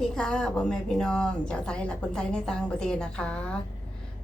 ดีค่ะพ่อแม่พี่น้องชาวไทยและคนไทยในต่างประเทศนะคะ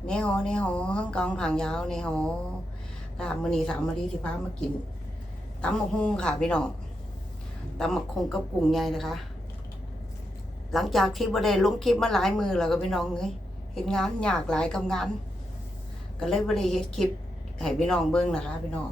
เนโฮเนโฮฮ่องกองผังยาวเนโฮกามือนีสามมารีสิพามากินตำหมะฮุ่งค่ะพี่น้องตำหมะคงกับกุ้งใหญ่นะคะ หลังจากที่บ่ได้ลงคลิปมาหลายมือแล้วก็พี่น้องเอ้ยเห็นงานยากหลายกับงานก็เลยบ่ได้เฮ็ดคลิปให้พี่น้องเบิ่งนะคะ พี่น้อง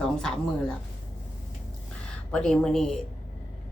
สองสามมือแล้วพอดีมือนี้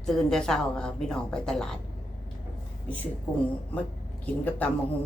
ตื่นแต่เช้าค่ะพี่น้องไปตลาด ไปซื้อกุ้งมากินกับตำมะฮง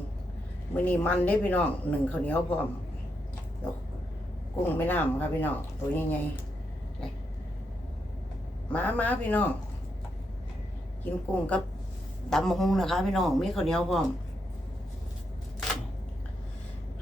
มื้อนี้มันได้พี่น้องหนึ่งข้าวเหนียวพร้อมดี๋ยวกุ้งไม่น้ำครับพี่น้องตัวใหญ่ๆมามาพี่น้องกินกุ้งกับตำมะฮงนะคะพี่น้องมีข้าวเหนียวพร้อม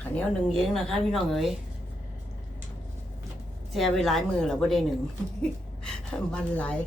ข้าวเหนียวหนึ่งเย้งนะคะพี่น้องเอ้ยแช่ไปหลายมือแล้วไ่ได้หนึ่งมันหลาย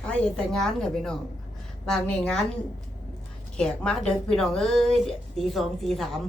ถ้าอย่าแต่งานกับพี่น้อง บางนี่งานแขกมาเด็กพี่น้องเอ้ยตีสองตีสาม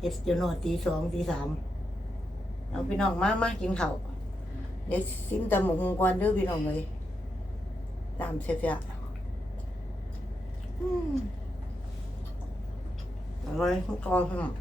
เฮ็ดจนนอนตีสองตีสามเอาพี่น้องมามากินข้าวเดี๋ยวซิมตำหมกฮงกวนเด้อพี่น้องเลยตามเสียๆอืมอร่อยทุกตอนพี่น้อง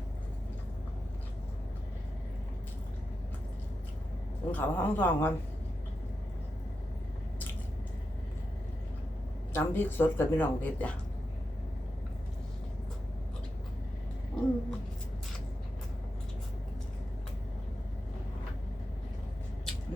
กินข้าวห้องสองกัน น้ำพริกสดกับพี่น้องเผ็ดจ้ะอ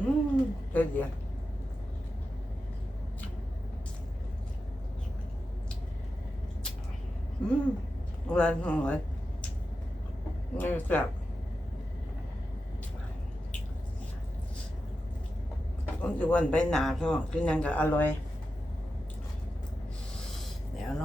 ืมเผ็ดดีอืมอร่อยจังเลยนี่แซ่บต้องจะวันไปหนาใช่ไหมกินยังก็อร่อย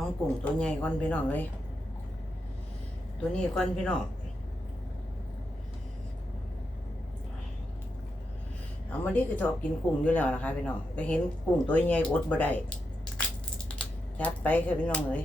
องกุ้งตัวใหญ่ก่อนพี่น้องเลยตัวนี้ก่อนพี่น้องเอามาดิคือชอบกินกุ้งอยู่แล้วนะคะพี่น้องไปเห็นกุ้งตัวใหญ่อดบ่ได้จัดไปค่ะพี่น้องเอ้ย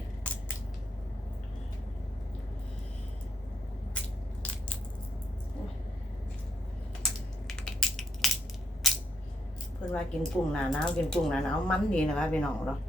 เพื่อนว่ากินกุ้งหนาหนาวกินกุ้งหนาหนาวมันดีนะคะพี่น้องเนาะ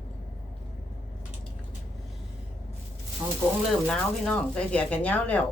ฮ่องกงเริ่มหนาวพี่น้องใส่เสียกันยาวแล้ว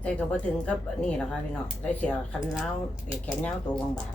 แต่ก็พอถึงกับนี่แหละค่ะพี่น้องใส่เสียคันหนาวแขนยาวตัวบางๆ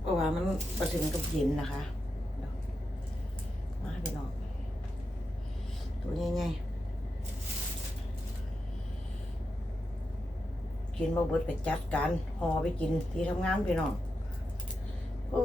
เพราะว่ามันพอถึงกับเย็นนะคะมาพี่น้องตัวใหญ่ๆกินบ่เบิดไปจัดการห่อไปกินที่ทำงานพี่น้องโอ้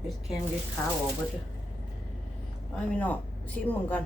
เด็ดแข้งเด็ดขาออกไปเลยไปพี่น้องซิมมึงกัน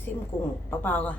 ซิมกุ้งเปล่าๆก่อน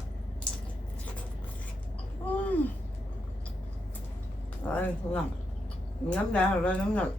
อืมไอ้พี่น้องน้ำแดงอะไรน้ำหนัก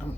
อืม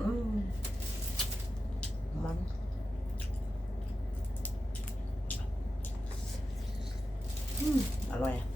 อืมมัน อืมอร่อยอะ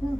อืม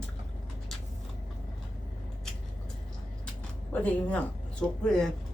ว่าดีเนาะสุกเลย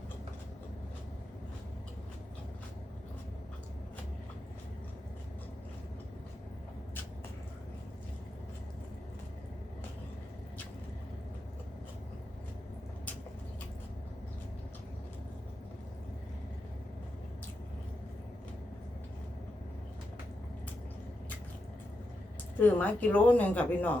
ซื้อมากิโลหนึ่งกับพี่น้อง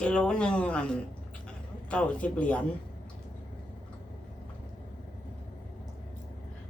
กิโลหนึ่งอันเก้าสิบเหรียญ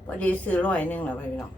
พอดีซื้อร้อยหนึ่งแล้วพี่น้อง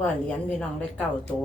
ว่าเหรียญพี่น้องได้เก้าตัว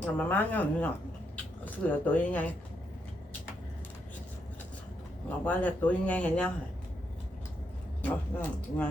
เอามาม่าเนาะนี่นาะเสือตัวยังไงบอกว่าเล็กตัวยังไงเห็นยังเนาะเนาะยังไง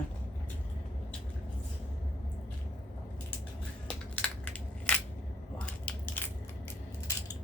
ว้าว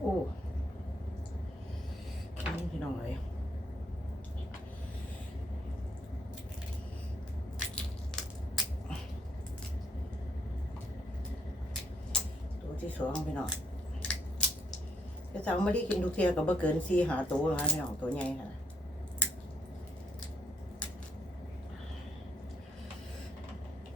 โอ้นี่พี่น้องเลยตัวที่สองพี่น้องจะสั่งไม่ได้กินทุกเทียก็บ่เกินซีหาตัวแล้วพี่น้องตัวใหญ่ค่ะ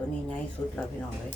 ตัวนี้ใหญ่สุดแล้วพี่น้องเลย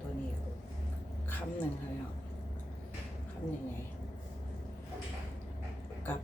ตัวนี้คำหนึ่งค่ะพี่น้องคำใหญ่ๆกับ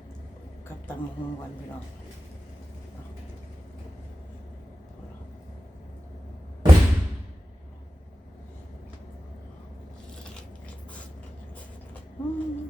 กับตำมงวันพี่น้อง อืม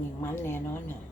ตัวนี้มันแน่นอนเนี่ย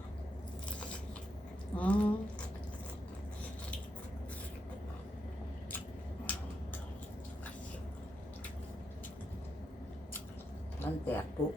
อืมมันแตกปุ๊บ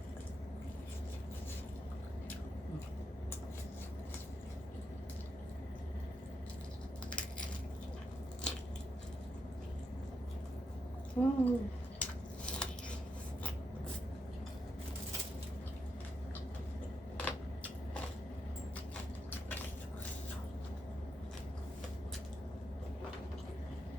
อืม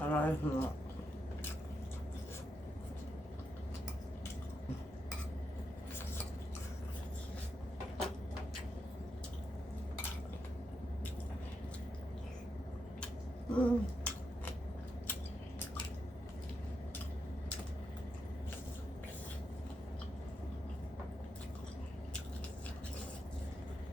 อร่อยเหร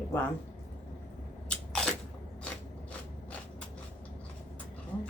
ออืมอืมเดี๋ยวพริกหวานอืม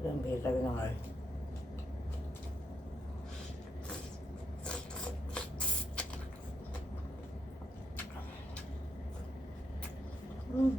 เริ่มเผ็ดแล้วไปหน่อย อืม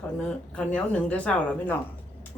ข้าวเนื้อข้าวเหนียวหนึ่งจะเศร้าแล้วพี่น้อง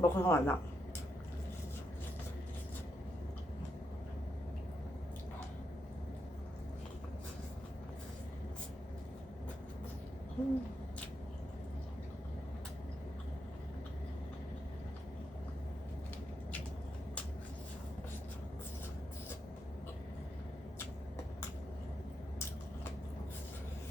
บอกค่อยหอนหรอก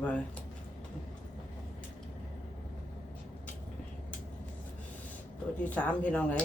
ไปตัวที่สามพี่น้องไง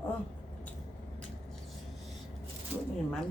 โอ้มันนี่มัน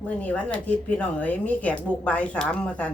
เมื่อนี้วันอาทิตย์พี่น้องเอ้ยมีแขกบุกบ่ายสามมาทัน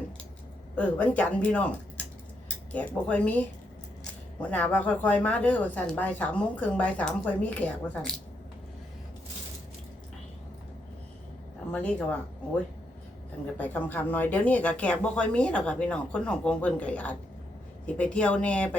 เออวันจันทร์พี่น้องแขกบ่ค่อยมีหัวหน้าว่าค่อยๆมาเด้อว่าสั่นบ่ายสามโมงครึ่งบ่ายสามค่อยมีแขกว่าสั่นตำมารีก็ว่าโอ้ยท่านก็ไปคำคำๆหน่อยเดี๋ยวนี้ก็แขกบ่ค่อยมีแล้วค่ะพี่น้องคนฮ่องกงเพิ่นก็อาจสิไปเที่ยวแน่ไป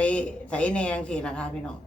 ไสแน่ังซี่นะคะ พี่น้อง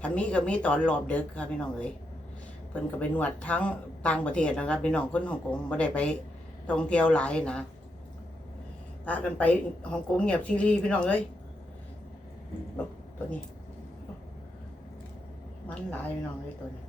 ถ้ามีก็มีตอนรอบเดึกค่ะพี่น้องเอ้ยเพิ่นก็ไปนวดทั้งต่างประเทศนะคะพี่น้องคนฮ่องกงบ่ได้ไปท่องเที่ยวหลายนะ พากันไปฮ่องกงเงียบซีรีส์พี่น้องเอ้ยบักตัวนี้ มันหลายพี่น้องเอ้ยตัวนี้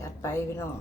จัดไปพี่น้อง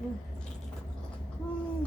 อืมอืม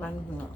มันเนาะ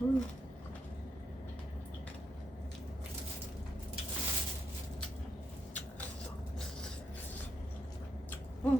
อืมอืม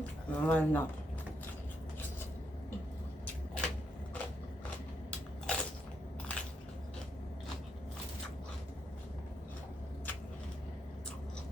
มันเนาะ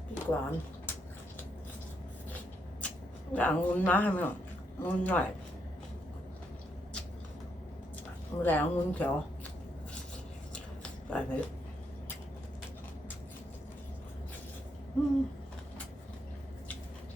ดีกว่าอย่างงุนนะ ไม่หรอกงุนหน่อยงุนแดงงุนเขียวไปไปอืม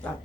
แบบ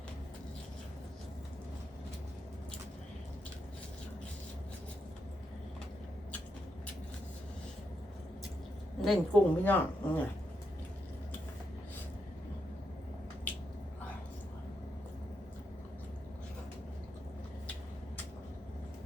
เล่นกุ้งพี่น้องเนี่ย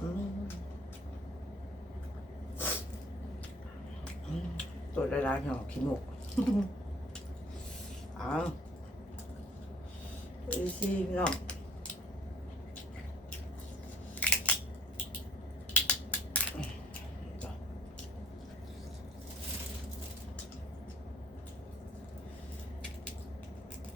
อืมอืมตัวได้ร้านของขี้หมก อ้าวดูสิพี่น้อง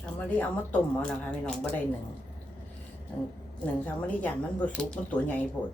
เอามาดิเอามาต้มเอาละค่ะพี่น้องบ่ได้หนึ่งหนึ่งหนึ่งทำมาดิยันมันบ่สุกมันตัวใหญ่โพด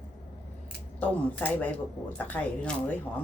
ต้มใส่ใบบักกูดตะไคร้พี่น้องเลยหอม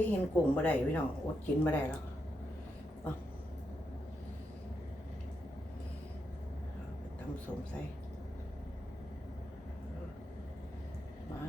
พี่เห็นกุ้งมาได้พี่น้องอดกินมาได้แล้วเอาตำสมใส่มา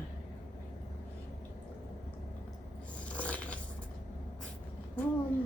อืม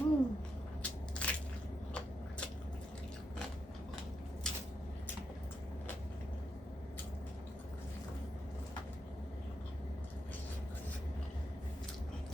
อืม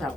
ครับ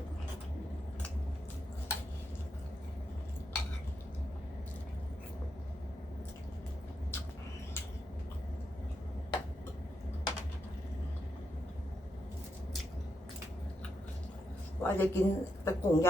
ว่าจะกินตะกุ่งย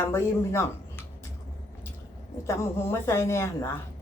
ำบะยิ้มพี่น้องจำหงมาใส่แน่หรอ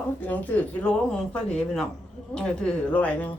เพราะถึงถือกิโลมึงพอดีพี่น้องเออถือร้อยหนึ่ง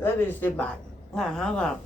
แล้วเป็นสิบบาทง่ายฮะกับ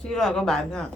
สี่ร้อยก็บาทนะ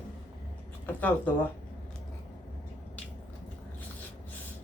ก็เก้าตัว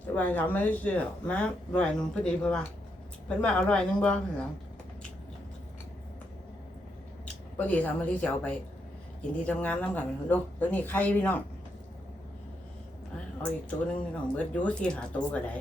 แต่ว่าเราไม่ได้ซื้อหรอกมาร้อยหนึ่งพอดีเพราะว่าเป็นมาเอาร้อยหนึ่งบ้างเหรอพอดีทำมาที่จะเอาไปกินที่ทำงานน้ำกันดูตัวนี้ไข่พี่น้องอ่าเอาอีกตัวหนึงพี่น้องเบิดอยู่สี่หาตัวก็ได้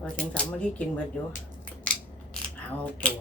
พอถึงสามวันที่กินเบิดอยู่หาหกตัว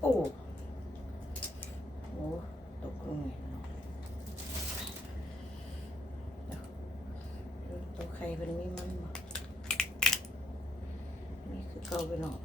โอ้โอ้ตกลงไงเนาะเดี๋ยวตัวไข่เป็นมีมันบ่นี่คือเก่าไปเนาะ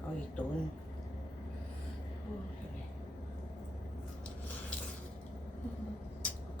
เอาอีกตัวหนึง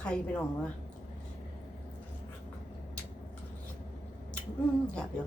ใครไปหนองวะ อืมอยากอยู่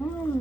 อืม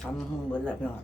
ทำหงเบิดแล้วพี่น้อง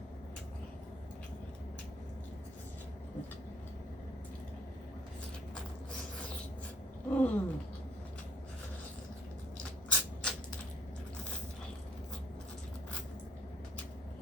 อืม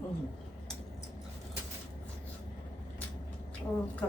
อืมโอเค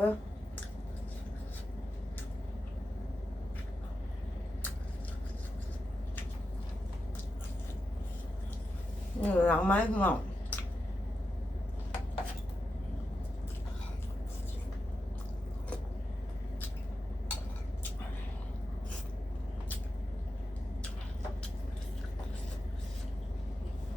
นี่ หลังไม้พี่น้อง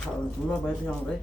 เขามาไปพี่น้องเลย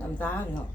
น้ำตาพี่น้อง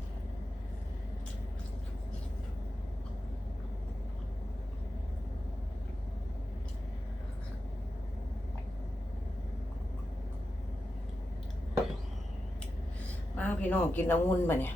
มา พี่น้องกินองุ่นมาเนี่ย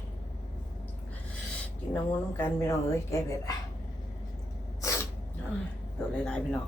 กินองุ่นกันพี่น้องเอ้ยแก้เผ็ดอะตัวหลายๆพี่น้อง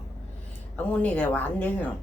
องุ่นนี่ก็หวานเด้อพี่น้อง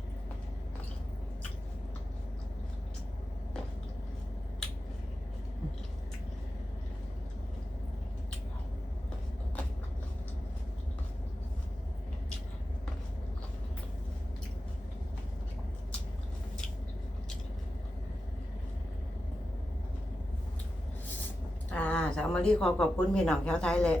สาวมารีขอขอบคุณพี่น้องชาวไทยเละ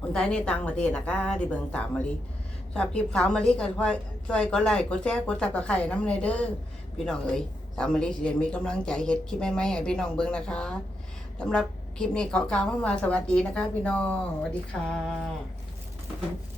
คนไทยในต่างประเทศนะคะที่เบิ่งสาวมารีชอบคลิปสาวมารีกันค่อยช่วยกดไลค์กดแชร์กดซับสไครต์น้ำในเด้อพี่น้องเอ๋ยสาวมารีสิเรียนมีกำลังใจเฮ็ดคลิปใหม่ๆให้พี่น้องเบิ่งนะคะสำหรับคลิปนี้ขอกล่าวคำว่าสวัสดีนะคะ พี่น้องสวัสดีค่ะ